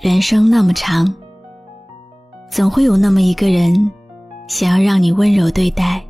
人生那么长，总会有那么一个人，想要让你温柔对待，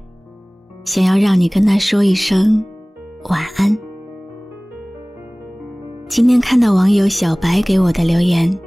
想要让你跟他说一声晚安。今天看到网友小白给我的留言，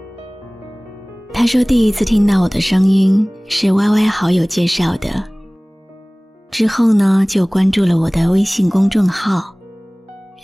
他说第一次听到我的声音是 Y Y 好友介绍的，之后呢就关注了我的微信公众号，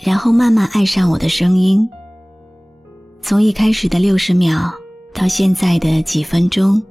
然后慢慢爱上我的声音。从一开始的六十秒，到现在的几分钟，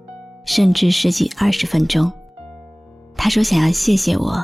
甚至十几二十分钟，他说想要谢谢我，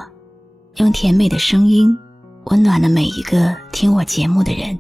用甜美的声音温暖了每一个听我节目的人。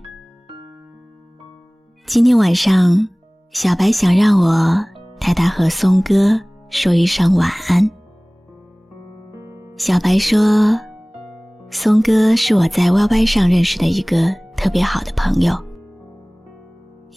今天晚上，小白想让我带他和松哥说一声晚安。小白说，松哥是我在 YY 上认识的一个特别好的朋友。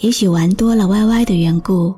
也许玩多了歪歪的缘故，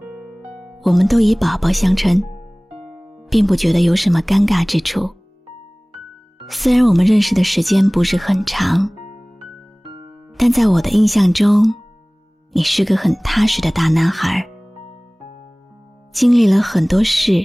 我们都以宝宝相称，并不觉得有什么尴尬之处。虽然我们认识的时间不是很长，但在我的印象中，你是个很踏实的大男孩。经历了很多事，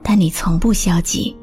但你从不消极，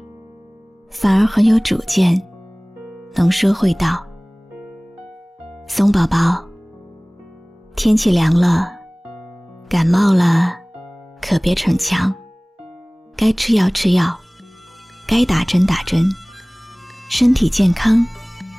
反而很有主见，能说会道。松宝宝。天气凉了，感冒了，可别逞强。该吃药吃药，该打针打针，身体健康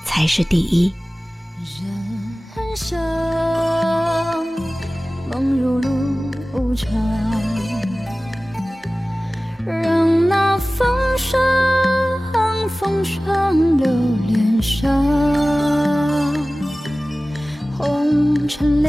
才是第一。人生梦如露无常，让那风霜风霜留脸上。红尘里，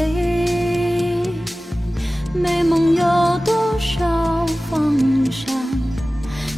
美梦有多少方向？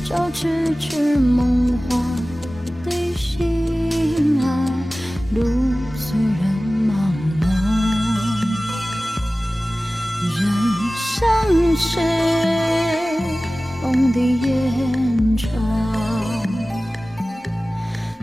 交织着梦幻的心爱，路虽然茫茫，人生是梦的延长，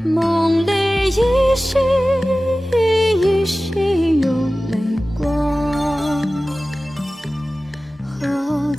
梦里依稀依稀。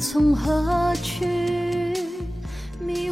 从何去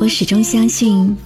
我始终相信，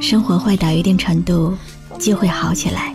生活坏到一定程度就会好起来，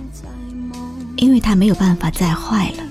因为它没有办法再坏了。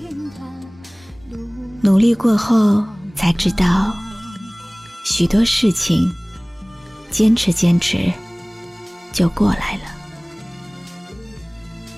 努力过后才知道，许多事情坚持坚持就过来了。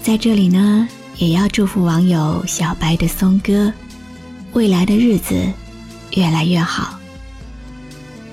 在这里呢，也要祝福网友小白的松哥，未来的日子越来越好。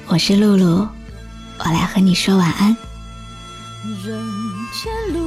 我是露露，我来和你说晚安。人间路，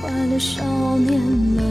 快乐少年郎，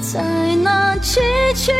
在那崎岖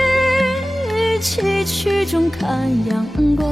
崎岖中看阳光。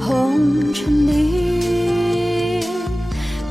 红尘里，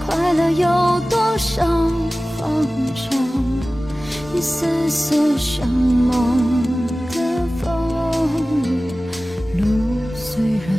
快乐有多少？丝丝像梦的风，路虽然。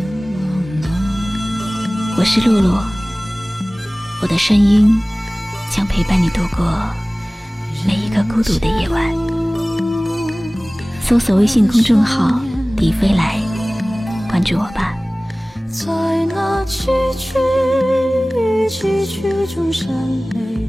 我是露露，我的声音将陪伴你度过每一个孤独的夜晚。搜索微信公众号“迪飞来”，关注我吧。在那崎岖崎岖中，闪泪。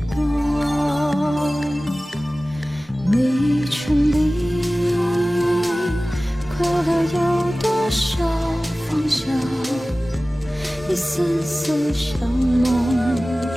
一丝丝像梦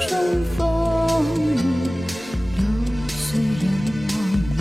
中风，流水人往路。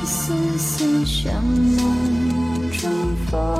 一丝丝像梦中风。